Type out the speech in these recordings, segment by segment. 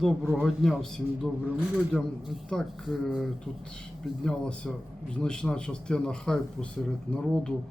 Доброго дня всім добрим людям. Так, е, тут піднялася значна частина хайпу серед народу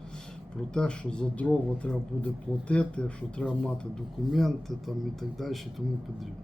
про те, що за дрова треба буде платити, що треба мати документи там і так далі, тому потрібно.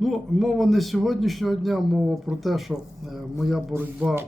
Ну, мова не сьогоднішнього дня, мова про те, що е, моя боротьба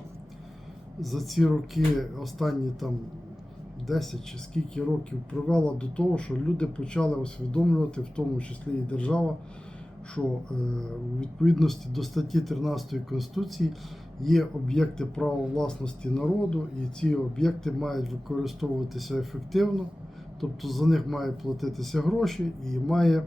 за ці роки, останні там 10 чи скільки років, привела до того, що люди почали усвідомлювати, в тому числі і держава, що е, у відповідності до статті 13 Конституції є об'єкти права власності народу, і ці об'єкти мають використовуватися ефективно, тобто за них мають платитися гроші, і має,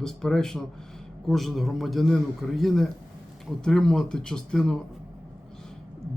безперечно, кожен громадянин України отримувати частину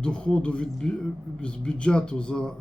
доходу від бюджету за е,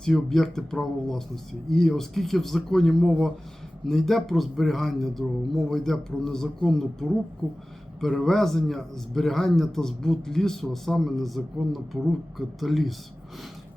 ці об'єкти права власності. І оскільки в законі мова не йде про зберігання дрова, мова йде про незаконну порубку, перевезення, зберігання та збут лісу, а саме незаконна порубка та ліс.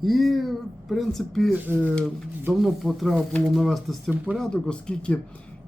І, в принципі, е, давно треба було навести з цим порядок, оскільки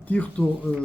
ті, хто е,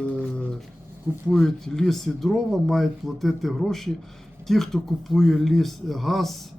купують ліс і дрова, мають платити гроші. Ті, хто купує ліс, газ,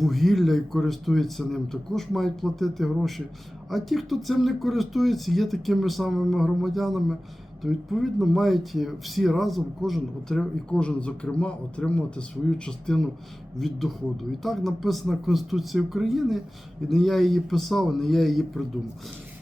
вугілля і користується ним, також мають платити гроші. А ті, хто цим не користується, є такими самими громадянами, то відповідно мають всі разом, кожен і кожен, зокрема, отримувати свою частину від доходу. І так написана Конституція України, і не я її писав, не я її придумав.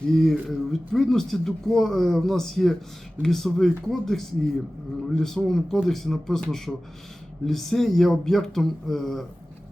І е, в відповідності до ко е, в нас є лісовий кодекс, і в лісовому кодексі написано, що ліси є об'єктом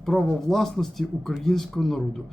права власності українського народу.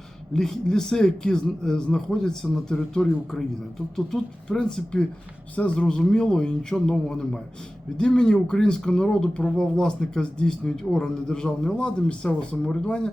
Ліси, які е, знаходяться на території України. Тобто тут, в принципі, все зрозуміло і нічого нового немає. Від імені українського народу права власника здійснюють органи державної влади, місцевого самоврядування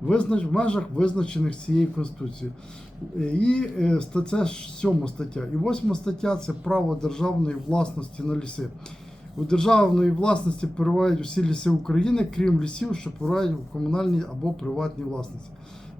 визнач, в межах визначених цією Конституцією. Е, І е, це сьома стаття. І восьма стаття це право державної власності на ліси. У державної власності перебувають усі ліси України, крім лісів, що перебувають у комунальній або приватній власності.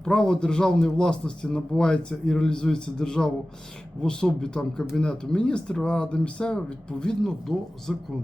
Право державної власності набувається і реалізується державою в особі там Кабінету міністрів, а ради місцевої відповідно до закону.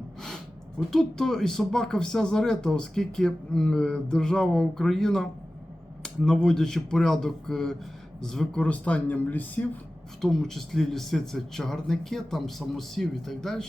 Отут то і собака вся зарита, оскільки держава Україна, наводячи порядок е, з використанням лісів, в тому числі ліси це чагарники, там самосів і так далі,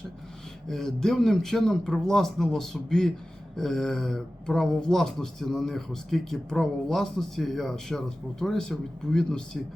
е, дивним чином привласнила собі е, право власності на них, оскільки право власності, я ще раз повторюся, в відповідності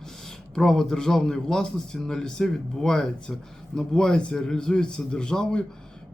право державної власності на ліси відбувається, набувається реалізується державою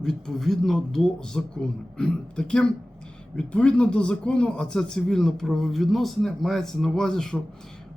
відповідно до закону. Таким відповідно до закону, а це цивільно-правові відносини, мається на увазі, що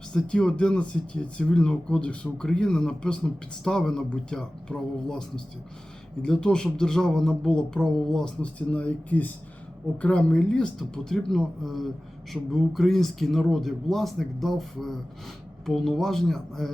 в статті 11 Цивільного кодексу України написано підстави набуття права власності. І для того, щоб держава набула право власності на якийсь окремий ліс, то потрібно, е, щоб український народ як власник дав е, повноваження е,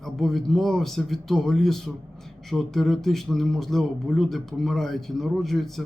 або відмовився від того лісу, що теоретично неможливо, бо люди помирають і народжуються,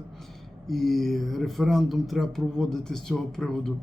і референдум треба проводити з цього приводу.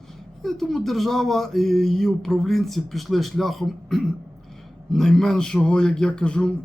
Тому держава і її управлінці пішли шляхом найменшого, як я кажу,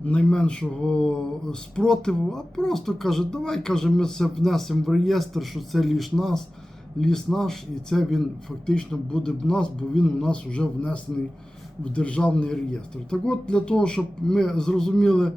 найменшого спротиву, а просто каже, давай каже, ми це внесемо в реєстр, що це ліс нас, ліс наш, і це він фактично буде в нас, бо він у нас вже внесений в державний реєстр. Так от для того, щоб ми зрозуміли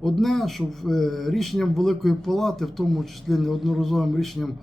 одне, що е, рішенням Великої Палати, в тому числі неодноразовим рішенням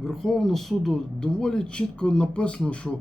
Верховного суду, доволі чітко написано, що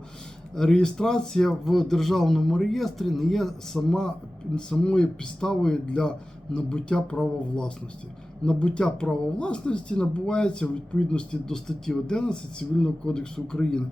реєстрація в державному реєстрі не є сама самою підставою для набуття права власності. Набуття права власності набувається у відповідності до статті 11 Цивільного кодексу України,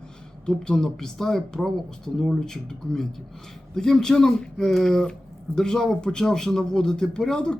тобто на підставі правоустановлюючих документів. Таким чином, е, держава, почавши наводити порядок,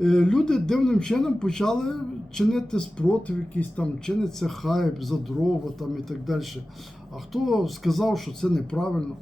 е, люди дивним чином почали чинити спротив, якийсь там чиниться хайп за дрова там і так далі. А хто сказав, що це неправильно?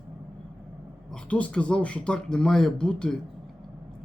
А хто сказав, що так не має бути?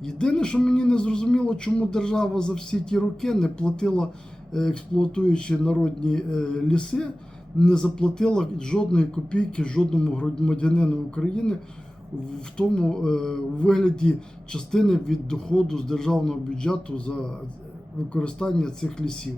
Єдине, що мені не зрозуміло, чому держава за всі ті роки не платила, е, експлуатуючи народні е, ліси, не заплатила жодної копійки жодному громадянину України в тому е, вигляді частини від доходу з державного бюджету за використання цих лісів.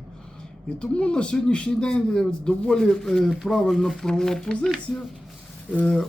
І тому на сьогоднішній день е, доволі е, правильна правова позиція е,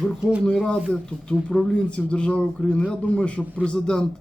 Верховної Ради, тобто управлінців держави України. Я думаю, що президент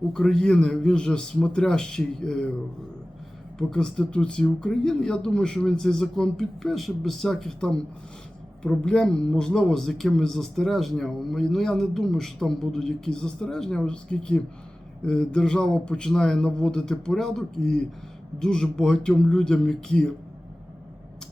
України, він же смотрящий по Конституції України. Я думаю, що він цей закон підпише без всяких там проблем, можливо, з якимись застереженнями. Ну я не думаю, що там будуть якісь застереження, оскільки держава починає наводити порядок і дуже багатьом людям, які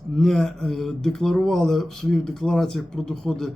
не е, декларували в своїх деклараціях про доходи, е,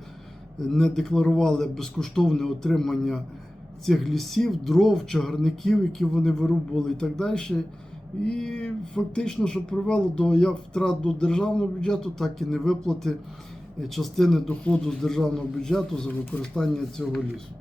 не декларували безкоштовне отримання цих лісів, дров, чагарників, які вони вирубували і так далі. І фактично, що привело до як втрат до державного бюджету, так і не виплати е, частини доходу з державного бюджету за використання цього лісу.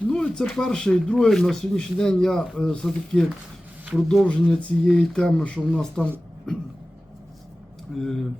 Ну і це перше. І друге, на сьогоднішній день я е, все-таки продовження цієї теми, що в нас там е,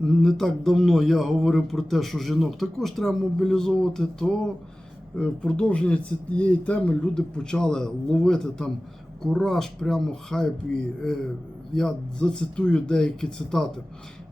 не так давно я говорив про те, що жінок також треба мобілізовувати, то е, продовження цієї теми люди почали ловити там кураж, прямо хайп. І, е, я зацитую деякі цитати.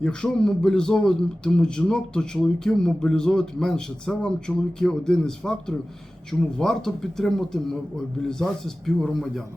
Якщо мобілізовуватимуть жінок, то чоловіків мобілізовують менше. Це вам, чоловіки, один із факторів, чому варто підтримати мобілізацію співгромадян.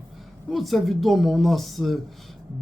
Ну, це відомо у нас е,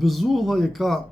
безугла, яка,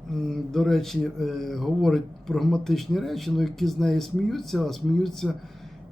до речі, е, говорить прагматичні речі, ну які з неї сміються, а сміються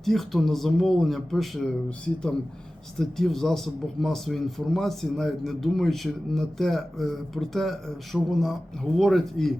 ті, хто на замовлення пише всі там статті в засобах масової інформації, навіть не думаючи на те, е, про те, е, що вона говорить, і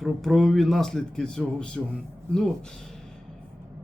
про правові наслідки цього всього. Ну,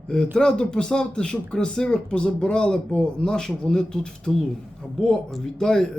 е, Треба дописати, щоб красивих позабирали, бо нащо вони тут в тилу. Або віддай,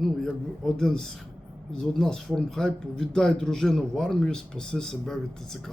ну, як один з, з одна з форм хайпу, віддай дружину в армію, спаси себе від ТЦК.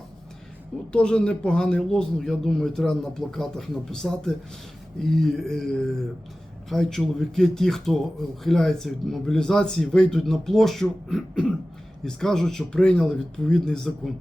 Ну, теж непоганий лозунг, я думаю, треба на плакатах написати. І е, хай чоловіки, ті, хто ухиляється від мобілізації, вийдуть на площу і скажуть, що прийняли відповідний закон.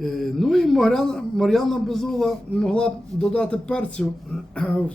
Е, ну і Мар'яна, Мар'яна Безула могла б додати перцю в-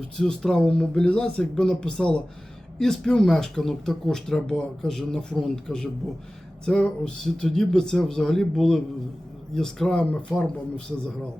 в цю страву мобілізації, якби написала і співмешканок також треба, каже, на фронт, каже, бо це ось тоді би це взагалі було яскравими фарбами все заграло.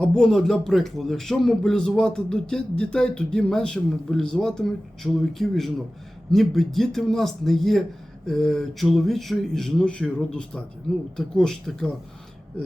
Або ну, для прикладу, якщо мобілізувати дітей, тоді менше мобілізуватимуть чоловіків і жінок. Ніби діти в нас не є е, чоловічої і жіночої роду статі. Ну, також така е,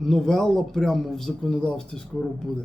новела прямо в законодавстві скоро буде.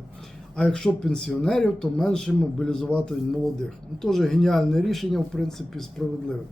А якщо пенсіонерів, то менше мобілізувати молодих. Ну, теж геніальне рішення, в принципі, справедливе.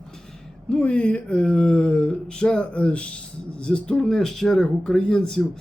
Ну і е, ще е, зі сторони щирих українців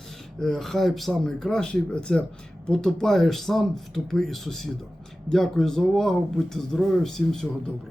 е, хайп найкращий це потопаєш сам, втопи і сусіда. Дякую за увагу, будьте здорові, всім всього доброго.